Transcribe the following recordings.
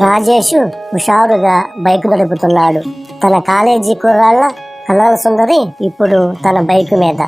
రాజేష్ హుషారుగా బైక్ నడుపుతున్నాడు. తన కాలేజీ కుర్రాళ్ళ కలల సుందరి ఇప్పుడు తన బైక్ మీద.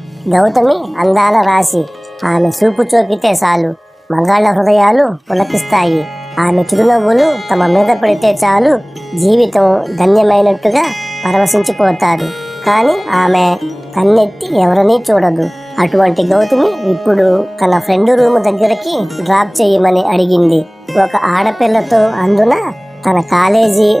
గౌతమి అందాల రాశి. ఆమె చూపు చోకితే చాలు. మగాళ్ళ హృదయాలు పులకిస్తాయి. ఆమె చిరునవ్వులు తమ మీద పడితే చాలు. జీవితం ధన్యమైనట్టుగా పరవశించిపోతారు కానీ ఆమె కన్నెత్తి ఎవరినీ చూడదు. అటువంటి గౌతమి ఇప్పుడు తన ఫ్రెండ్ రూమ్ దగ్గరికి డ్రాప్ చేయమని అడిగింది. ఒక ఆడపిల్లతో అందున తన కాలేజీ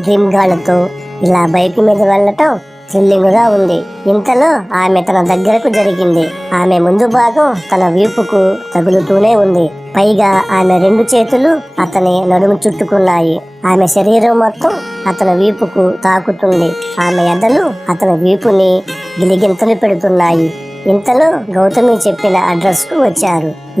డ్రీమ్ గాళ్ళతో ఇలా బైక్ మీద వెళ్ళటం థ్రిల్లింగ్గా ఉంది. ఇంతలో ఆమె తన దగ్గరకు జరిగింది. ఆమె ముందు భాగం తన వీపుకు తగులుతూనే ఉంది. పైగా ఆమె రెండు చేతులు అతని నడుము చుట్టుకున్నాయి. ఆమె శరీరం మొత్తం అతని వీపుకు తాకుతుంది. ఆమె ఎదలు అతని వీపుని గిలిగింతలు పెడుతున్నాయి. ఇంతలో గౌతమి చెప్పిన అడ్రస్కు వచ్చారు.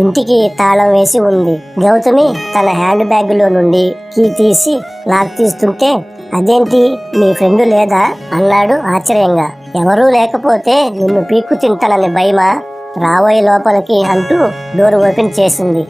ఇంటికి తాళం వేసి ఉంది. గౌతమి తన హ్యాండ్ బ్యాగ్లో నుండి కీ తీసి లాక్ తీస్తుంటే అదేంటి మీ ఫ్రెండ్ లేదా? అన్నాడు ఆశ్చర్యంగా. ఎవరూ లేకపోతే నిన్ను పీక్కు తింటానని భయమా? రాబోయే లోపలికి అంటూ డోర్ ఓపెన్ చేసింది.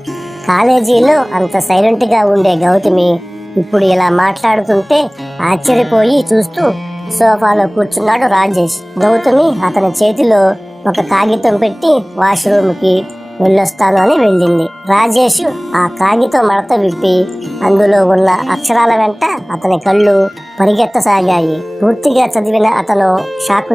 కాలేజీలో అంత సైలెంట్గా ఉండే గౌతమి ఇప్పుడు ఇలా మాట్లాడుతుంటే ఆశ్చర్యపోయి చూస్తూ సోఫాలో కూర్చున్నాడు రాజేష్. గౌతమి అతని చేతిలో ఒక కాగితం పెట్టి వాష్రూమ్కి వెళ్ళొస్తాను అని వెళ్ళింది. రాజేష్ ఆ కాగితం మడత విప్పి అందులో ఉన్న అక్షరాల వెంట అతని కళ్ళు పరిగెత్తసాగాయి. పూర్తిగా చదివిన అతను షాకు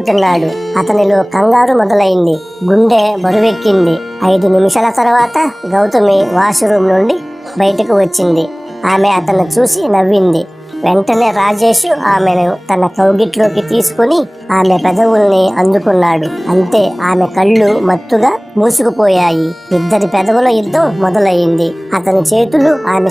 తిన్నాడు. అతనిలో కంగారు మొదలైంది. గుండె బరువెక్కింది. ఐదు నిమిషాల తర్వాత గౌతమి వాష్రూమ్ నుండి బయటకు వచ్చింది. ఆమె అతను చూసి నవ్వింది. వెంటనే రాజేష్ ఆమెను తన కౌగిట్లోకి తీసుకుని ఆమె పెదవుల్ని అందుకున్నాడు. అంతే ఆమె కళ్ళు మత్తుగా మూసుకుపోయాయి. ఇద్దరి పెదవుల యుద్ధం మొదలైంది. అతని చేతులు ఆమె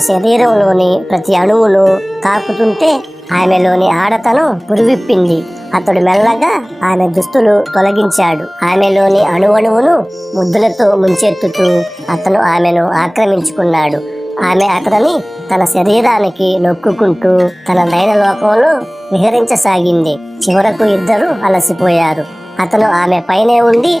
శరీరంలోని ప్రతి అణువును తాకుతుంటే ఆమెలోని ఆడతనం పురివిప్పింది. అతడు మెల్లగా ఆమె దుస్తులు తొలగించాడు. ఆమెలోని అణువణువును ముద్దులతో ముంచెత్తుతూ అతను ఆమెను ఆక్రమించుకున్నాడు. ఆమె అతనిని తన శరీరానికి నొక్కుకుంటూ తన నయన లోకంలో విహరించసాగింది. చివరకు ఇద్దరు అలసిపోయారు. అతను ఆమె పైనే ఉండి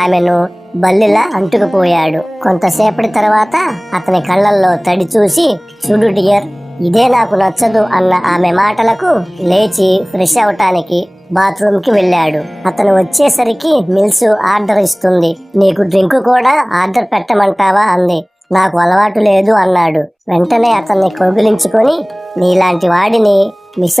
ఆమెను బల్లిలా అంటుకుపోయాడు. కొంతసేపటి తర్వాత అతని కళ్ళల్లో తడి చూసి చూడు డియర్ ఇదే నాకు నచ్చదు అన్న ఆమె మాటలకు లేచి ఫ్రెష్ అవటానికి బాత్రూమ్కి వెళ్ళాడు. అతను వచ్చేసరికి మిల్స్ ఆర్డర్ ఇస్తుంది. నీకు డ్రింక్ కూడా ఆర్డర్ పెట్టమంటావా? అంది. నాకు అలవాటు లేదు అన్నాడు. వెంటనే అతన్ని కౌగిలించుకొని నీలాంటి వాడిని మిస్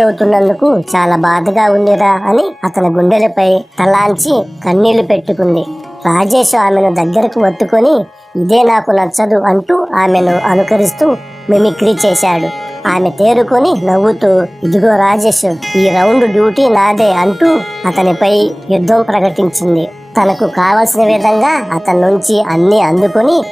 అవుతున్నందుకు చాలా బాధగా ఉందిరా అని అతని గుండెలపై తలాంచి కన్నీళ్ళు పెట్టుకుంది. రాజేష్ ఆమెను దగ్గరకు వత్తుకొని ఇదే నాకు నచ్చదు అంటూ ఆమెను అనుకరిస్తూ మిమిక్రీ చేశాడు. ఆమె తేరుకొని నవ్వుతూ ఇదిగో రాజేష్ ఈ రౌండ్ డ్యూటీ నాదే అంటూ అతనిపై యుద్ధం ప్రకటించింది. తనకు కావలసిన విధంగా అతని నుంచి అన్ని అందుకొని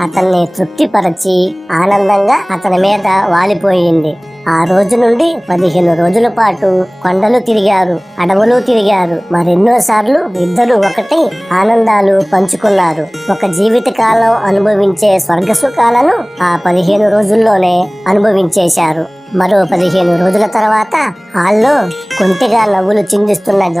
అతన్ని తృప్తిపరచి ఆనందంగా అతని మీద వాలిపోయింది. ఆ రోజు నుండి పదిహేను రోజుల పాటు కొండలు తిరిగారు అడవులు తిరిగారు. మరెన్నో సార్లు ఇద్దరు ఒకటి ఆనందాలు పంచుకున్నారు. ఒక జీవితకాలం అనుభవించే స్వర్గ సుఖాలను ఆ పదిహేను రోజుల్లోనే అనుభవించేశారు. మరో పదిహేను రోజుల తర్వాత హాల్లో కొంటిగా నవ్వులు చిందిస్తున్న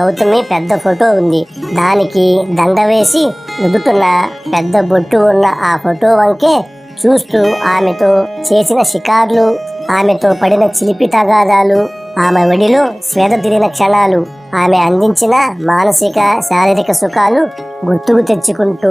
గౌతమి పెద్ద ఫోటో ఉంది. దానికి దండ వేసి నుదుటున్న పెద్ద బొట్టు ఉన్న ఆ ఫోటో వంకే చూస్తూ ఆమెతో చేసిన షికార్లు ఆమెతో పడిన చిలిపి తగాదాలు ఆమె ఒడిలో శ్వేత తిరిగిన క్షణాలు ఆమె అందించిన మానసిక శారీరక సుఖాలు గుర్తుకు తెచ్చుకుంటూ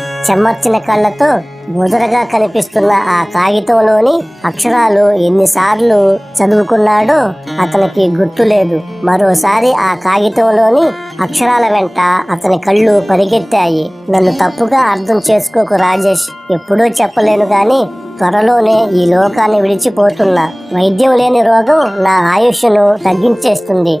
చెమ్మర్చిన కళ్ళతో బుదరగా కనిపిస్తున్న ఆ కాగితంలోని అక్షరాలు ఎన్నిసార్లు చదువుకున్నాడో అతనికి గుర్తులేదు మరోసారి ఆ కాగితంలోని అక్షరాల వెంట అతని కళ్ళు పరిగెత్తాయి. నన్ను తప్పుగా అర్థం చేసుకోకు రాజేష్ ఎప్పుడూ చెప్పలేను గాని త్వరలోనే ఈ లోకాన్ని విడిచిపోతున్నా. వైద్యం లేని రోగం నా ఆయుష్ను తగ్గించేస్తుంది.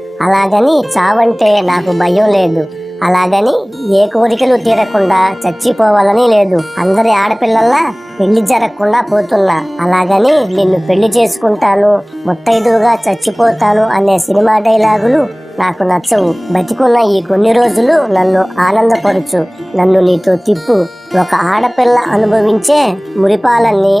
అలాగని చావంటే నాకు భయం లేదు. అలాగని ఏ కోరికలు తీరకుండా చచ్చిపోవాలని లేదు. అందరి ఆడపిల్లల్లా పెళ్ళి జరగకుండా పోతున్నా. అలాగని నిన్ను పెళ్ళి చేసుకుంటాను ముత్తైదువుగా చచ్చిపోతాను అనే సినిమా డైలాగులు నాకు నచ్చవు. బతికున్న ఈ కొన్ని రోజులు నన్ను ఆనందపరుచు. నన్ను నీతో తిప్పు. ఒక ఆడపిల్ల అనుభవించే మురిపాలన్నీ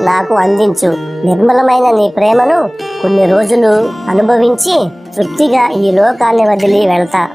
నాకు అందించు. నిర్మలమైన నీ ప్రేమను కొన్ని రోజులు అనుభవించి తృప్తిగా ఈ లోకాన్ని వదిలి వెళ్తా.